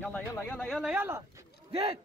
يلا يلا زيد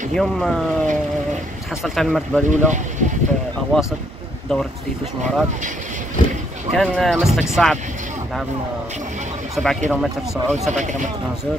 اليوم آه، تحصلت على المرتبة الأولى في أواسط دورة ديتوش مهارات. كان مسلك صعب. لعبنا سبعة كيلومتر صعود سبعة كيلومتر نزول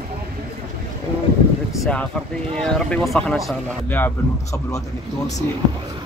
وضد الساعة فردي. ربي يوفقنا إن شاء الله. لاعب المنتخب الوطني التونسي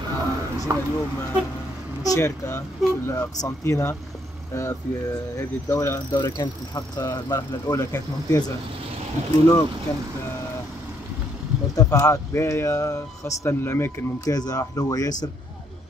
آه، جينا اليوم آه، مشاركة في القسنطينة آه، في هذه الدورة. الدورة كانت محققة المرحلة الأولى كانت ممتازة. ال prologue كانت مرتفعات باهية خاصة الأماكن ممتازة حلوة ياسر.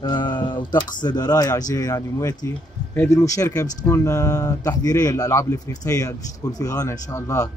وطقس زاد رائع جاي يعني مواتي هذه المشاركة باش تكون آه، تحضيرية للألعاب الإفريقية باش تكون في غانا إن شاء الله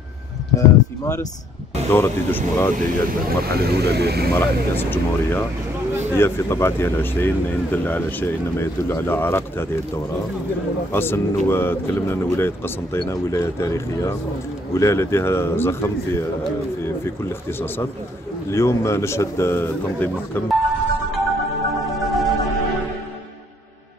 آه، في مارس. دورة ديدوش مراد هي المرحلة الأولى من مراحل كأس الجمهورية. هي في طبعتها العشرين إن دل على شيء إنما يدل على عراقة هذه الدورة. خاصة أنه تكلمنا أن ولاية قسنطينة ولاية تاريخية. ولاية لديها زخم في في في كل الاختصاصات. اليوم نشهد تنظيم محكم.